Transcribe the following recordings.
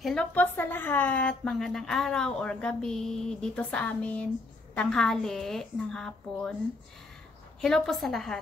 Hello po sa lahat, mga ng araw or gabi dito sa amin, tanghali ng hapon. Hello po sa lahat.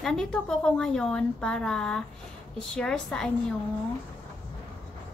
Nandito po ako ngayon para i-share sa inyo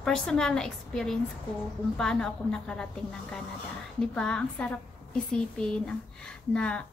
personal na experience ko kung paano ako nakarating ng Canada. Di ba? Ang sarap isipin ang, na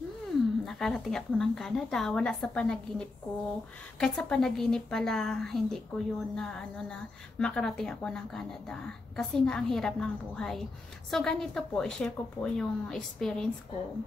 hmm, nakarating ako ng Canada, wala sa panaginip ko. Kahit sa panaginip pala, hindi ko yun na, ano na, makarating ako ng Canada. Kasi nga, ang hirap ng buhay. So, ganito po, i-share ko po yung experience ko.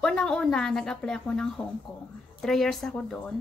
Unang-una, nag-apply ako ng Hong Kong. 3 years ako doon.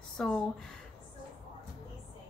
So,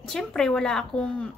syempre, wala akong,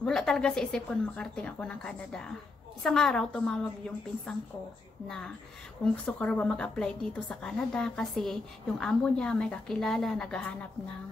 wala talaga sa isip ko na makarating ako ng Canada isang araw tumawag yung pinsang ko na kung gusto ko ba mag-apply dito sa Canada kasi yung amo niya may kakilala naghahanap ng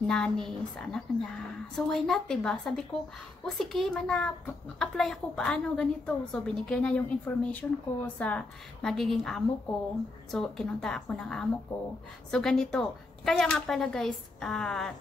nani sa anak niya. So why not, diba? Sabi ko, o sige, manap, apply ako paano ganito. So binigay na yung information ko sa magiging amo ko. So kinunta ako ng amo ko. So ganito. Kaya nga pala guys, uh,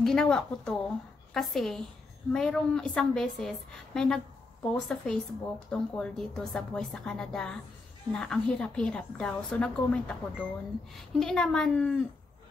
ginawa ko to kasi mayroong isang beses may nag post sa Facebook tungkol dito sa buhay sa Canada na ang hirap-hirap daw. So, nag-comment ako doon. Hindi naman,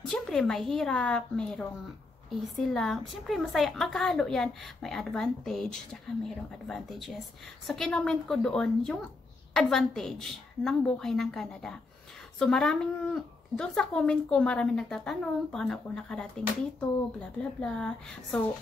syempre may hirap, mayroong easy lang. Syempre masaya, magkahalo yan. May advantage, tsaka mayroong advantages. So, kinoment ko doon yung advantage ng buhay ng Canada. So, maraming, doon sa comment ko, maraming nagtatanong, paano ako nakarating dito, bla bla bla. So,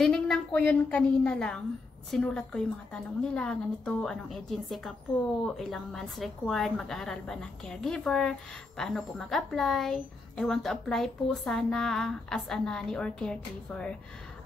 tiningnan ko yun kanina lang sinulat ko yung mga tanong nila, ganito, anong agency ka po, ilang months required, mag-aral ba ng caregiver, paano po mag-apply, I want to apply po sana as a nanny or caregiver.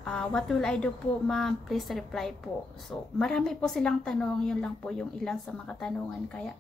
Uh, what will I do po ma'am? Please reply po. So, marami po silang tanong, yun lang po yung ilan sa mga katanungan. Kaya,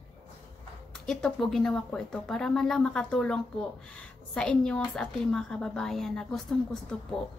ito po, ginawa ko ito para man lang makatulong po sa inyo, sa ating mga kababayan na gustong gusto po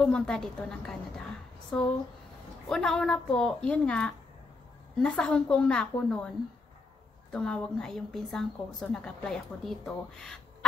pumunta dito ng Canada. So, Una-una po, yun nga, nasa Hong Kong na ako noon. Tumawag nga yung pinsang ko, so nag-apply ako dito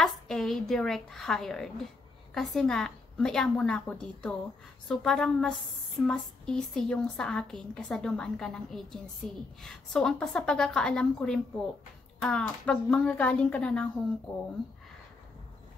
as a direct hired. Kasi nga, may amo na ako dito. So, parang mas mas easy yung sa akin kasi dumaan ka ng agency. So, ang sa ko rin po, uh, pag mga galing ka na ng Hong Kong,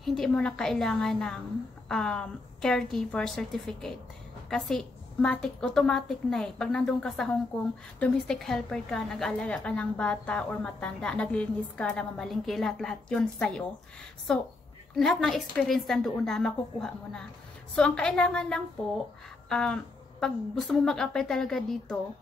hindi mo na kailangan ng um, caregiver certificate. Kasi automatic, automatic na eh. Pag nandun ka sa Hong Kong, domestic helper ka, nag-alaga ka ng bata or matanda, naglilinis ka, na mamalingki, lahat-lahat yun sa'yo. So, lahat ng experience nandoon na, makukuha mo na. So, ang kailangan lang po, um, pag gusto mo mag-apply talaga dito,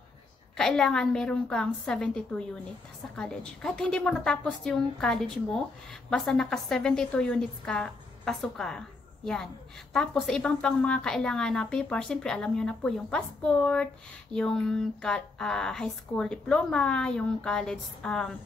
kailangan meron kang 72 unit sa college. Kahit hindi mo natapos yung college mo, basta naka 72 units ka, pasok ka yan. Tapos, sa ibang pang mga kailangan na paper, siyempre alam nyo na po yung passport, yung uh, high school diploma, yung college um,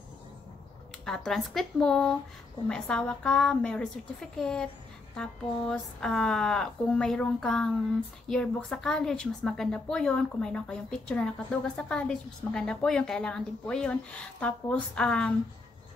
uh, transcript mo, kung may asawa ka, marriage certificate, tapos, uh, kung mayroon kang yearbook sa college, mas maganda po yon Kung mayroon kayong picture na nakatuga sa college, mas maganda po yon Kailangan din po yon Tapos, um,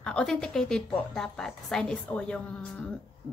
uh, authenticated po dapat. Sa NSO yung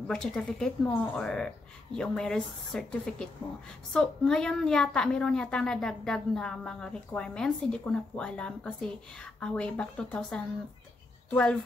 birth certificate mo or yung marriage certificate mo. So, ngayon yata, meron yata nadagdag na mga requirements. Hindi ko na po alam kasi uh, way back 2012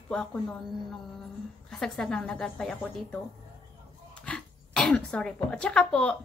po ako noon nung kasagsagang nag-apply ako dito. Sorry po. At saka po,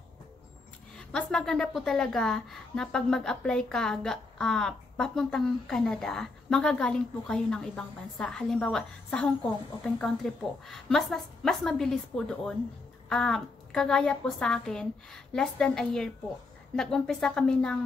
mas maganda po talaga na pag mag-apply ka uh, papuntang Canada, magagaling po kayo ng ibang bansa. Halimbawa, sa Hong Kong, open country po. Mas mas mas mabilis po doon. Uh, kagaya po sa akin, less than a year po. Nag-umpisa kami ng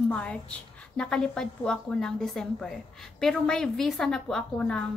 March, nakalipad po ako ng December. Pero may visa na po ako ng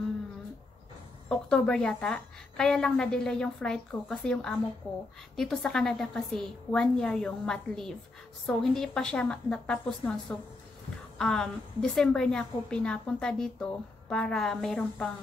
October yata. Kaya lang na-delay yung flight ko kasi yung amo ko, dito sa Canada kasi, one year yung mat leave. So, hindi pa siya natapos nun. So, um, December niya ako pinapunta dito para mayroon pang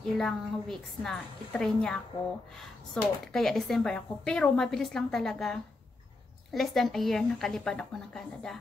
ilang weeks na i-train niya ako. So, kaya December ako. Pero, mabilis lang talaga. Less than a year nakalipad ako ng Canada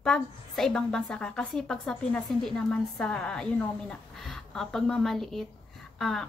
pag sa ibang bansa ka kasi pag sa Pinas hindi naman sa you know mina uh, pagmamaliit uh,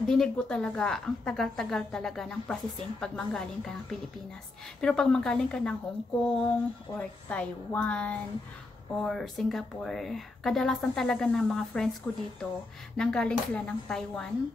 dinig talaga, ang tagal-tagal talaga ng processing pag manggaling ka ng Pilipinas. Pero pag manggaling ka ng Hong Kong or Taiwan or Singapore, kadalasan talaga ng mga friends ko dito, nanggaling sila ng Taiwan,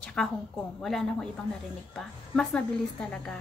tsaka Hong Kong. Wala na akong ibang narinig pa. Mas mabilis talaga.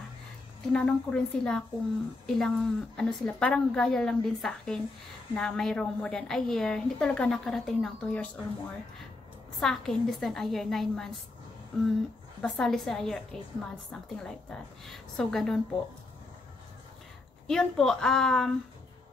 Tinanong ko rin sila kung ilang, ano sila, parang gaya lang din sa akin na mayroong more than a year. Hindi talaga nakarating ng 2 years or more. Sa akin, less than a year, 9 months um, basta sa year 8 months, something like that. So, ganun po. Yun po, um,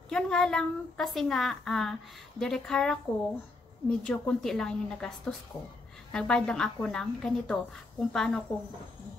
yun nga lang, kasi nga, uh, direct hire ko, medyo kunti lang yung nagastos ko. Nagbayad lang ako ng ganito, kung paano ko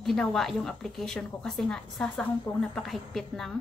ginawa yung application ko. Kasi nga, isa sa Hong Kong, napakahigpit ng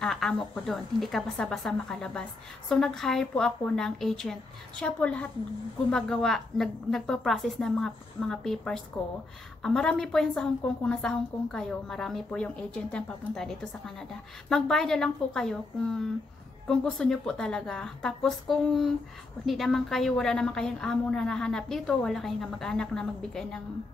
uh, amo ko doon. Hindi ka basa-basa makalabas. So, nag-hire po ako ng agent. Siya po lahat gumagawa, nag, nagpa-process ng mga, mga papers ko. Uh, marami po yan sa Hong Kong. Kung nasa Hong Kong kayo, marami po yung agent yung papunta dito sa Canada. Magbayad lang po kayo kung kung gusto nyo po talaga. Tapos kung hindi naman kayo, wala naman kayong amo na nahanap dito, wala kayong mag-anak na magbigay ng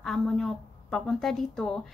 amo nyo papunta dito,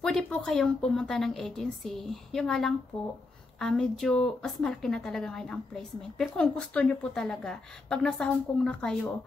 pwede po kayong pumunta ng agency. Yung nga lang po, uh, medyo mas malaki na talaga ngayon ang placement. Pero kung gusto nyo po talaga, pag nasa Hong Kong na kayo,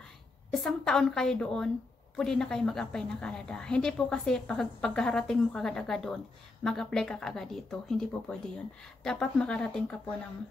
isang taon kayo doon, pwede na kayo mag-apply ng Canada. Hindi po kasi pag, pagkarating mo kagad-agad doon, mag-apply ka kagad dito. Hindi po pwede yun. Dapat makarating ka po ng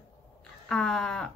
uh, ah,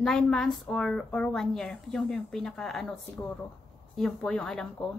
9 months or or 1 year. Yung, yung pinaka ano siguro. Yun po yung alam ko.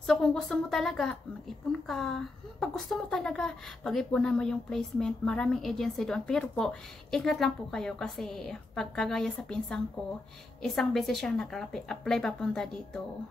So, kung gusto mo talaga, mag-ipon ka. Hmm, pag gusto mo talaga, pag-ipunan mo yung placement, maraming agency doon. Pero po, ingat lang po kayo kasi pag kagaya sa pinsang ko, isang beses siya nag-apply papunta dito.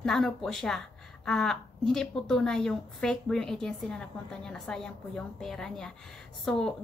Na ano po siya, uh, hindi po tunay yung fake po yung agency na napunta niya, nasayang po yung pera niya. So,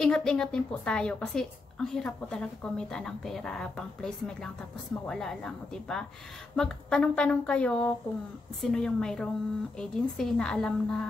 ingat-ingat din po tayo kasi ang hirap po talaga kumita ng pera, pang placement lang tapos mawala lang, 'di ba? Magtanong-tanong kayo kung sino yung mayroong agency na alam na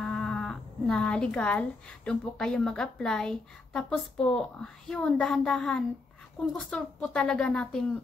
na legal, doon po kayo mag-apply. Tapos po, 'yun, dahan-dahan. Kung gusto po talaga nating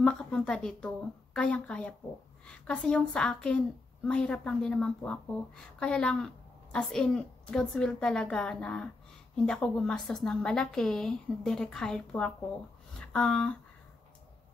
makapunta dito, kayang-kaya po. Kasi yung sa akin, mahirap lang din naman po ako. Kaya lang, as in, God's will talaga na hindi ako gumastos ng malaki, direct hire po ako. Uh,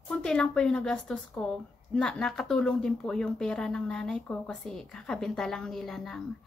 kunti lang po yung nagastos ko. Na, nakatulong din po yung pera ng nanay ko kasi kakabenta lang nila ng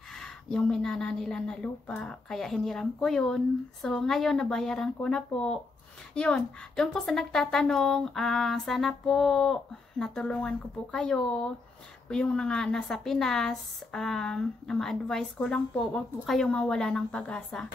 yung minana nila na lupa. Kaya hiniram ko yun. So, ngayon nabayaran ko na po. Yun. Doon po sa nagtatanong, uh, sana po natulungan ko po kayo yung nga nasa Pinas, um, ma-advise ko lang po, huwag po kayong mawala ng pag-asa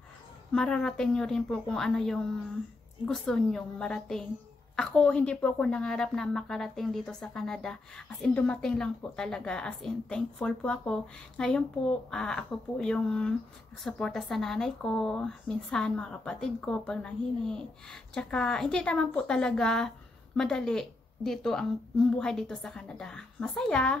mararating nyo rin po kung ano yung gusto nyo marating. Ako, hindi po ako nangarap na makarating dito sa Canada. As in, dumating lang po talaga. As in, thankful po ako. Ngayon po, uh, ako po yung suporta sa nanay ko. Minsan, mga kapatid ko, pag nanghingi. Tsaka, hindi naman po talaga madali dito ang buhay dito sa Canada. Masaya,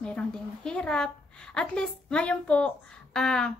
mayroon ding hirap. At least, ngayon po, uh,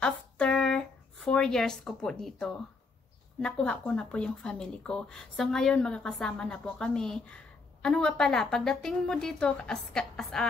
after 4 years ko po dito, nakuha ko na po yung family ko. So ngayon magkakasama na po kami. Ano nga pala, pagdating mo dito as, as a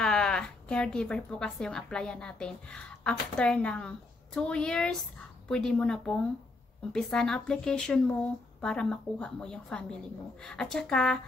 caregiver po kasi yung applyan natin. After ng 2 years, pwede mo na pong umpisa ng application mo para makuha mo yung family mo. At saka,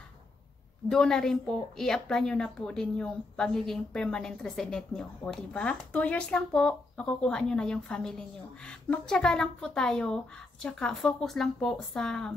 doon na rin po, i-apply nyo na po din yung pagiging permanent resident nyo. O, ba? 2 years lang po, makukuha nyo na yung family nyo. Magtyaga lang po tayo, tsaka focus lang po sa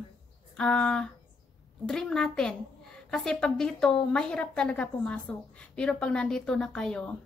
uh, dream natin. Kasi pag dito, mahirap talaga pumasok. Pero pag nandito na kayo,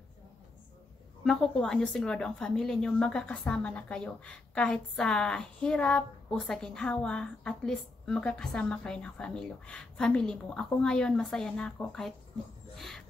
makukuha nyo sigurado ang family nyo, magkakasama na kayo. Kahit sa hirap o sa ginhawa, at least magkakasama kayo ng family, family mo. Ako ngayon, masaya na ako kahit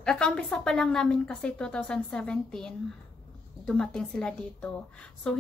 kakaumpisa pa lang namin kasi 2017, dumating sila dito. So,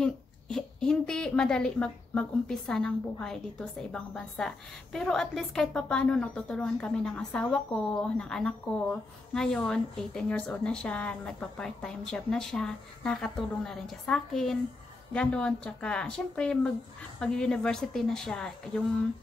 hindi madali mag, mag-umpisa ng buhay dito sa ibang bansa. Pero at least kahit papano natutulungan kami ng asawa ko, ng anak ko. Ngayon, 18 years old na siya, magpa-part-time job na siya. Nakakatulong na rin siya sa akin. Ganon. Tsaka, syempre, mag, mag-university na siya. Yung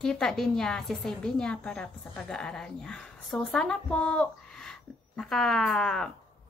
kita din niya, si save din niya para sa pag-aaral niya. So, sana po, naka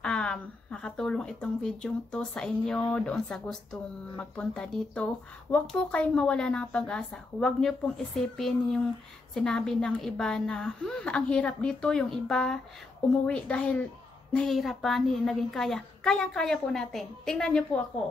um, makatulong itong video to sa inyo doon sa gustong magpunta dito. Huwag po kayong mawala ng pag-asa. Huwag niyo pong isipin yung sinabi ng iba na hmm, ang hirap dito yung iba umuwi dahil nahihirapan, hindi naging kaya. Kayang-kaya po natin. Tingnan niyo po ako.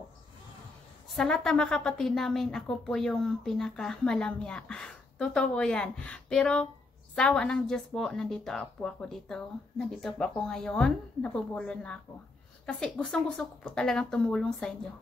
Sa lahat mga kapatid namin, ako po yung pinakamalamya. Totoo yan. Pero sawa ng Diyos po, nandito po ako dito. Nandito po ako ngayon. Napubulol na ako. Kasi gustong gusto ko po talagang tumulong sa inyo.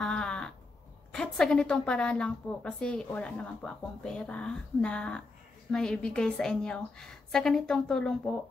Ah, kahit sa ganitong paraan lang po, kasi wala naman po akong pera na may ibigay sa inyo. Sa ganitong tulong po,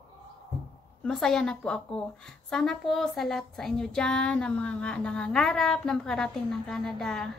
masaya na po ako. Sana po sa lahat sa inyo dyan, ng mga nangangarap na makarating ng Canada,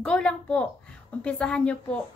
go lang po. Umpisahan nyo po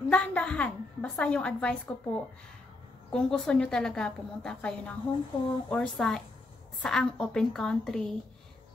dahan-dahan. Basta yung advice ko po, kung gusto nyo talaga pumunta kayo ng Hong Kong or sa saang open country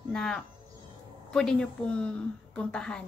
na pwede nyo pong puntahan.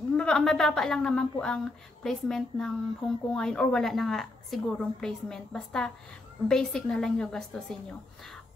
Mababa lang naman po ang placement ng Hong Kong ngayon or wala na nga sigurong placement. Basta basic na lang yung gastusin nyo.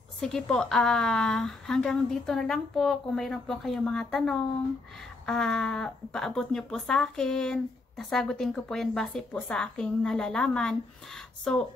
Sige po, ah hanggang dito na lang po. Kung mayroon po kayong mga tanong, ah paabot nyo po sa akin nasagutin ko po yan base po sa aking nalalaman. So,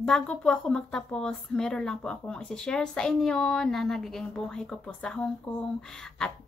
bago po ako magtapos, meron lang po akong isi-share sa inyo na nagiging buhay ko po sa Hong Kong at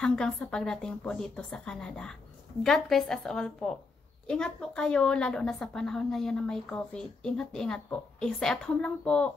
hanggang sa pagdating po dito sa Canada. God bless us all po. Ingat po kayo, lalo na sa panahon ngayon na may COVID. Ingat, ingat po. Stay at home lang po.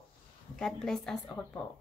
God bless us all po.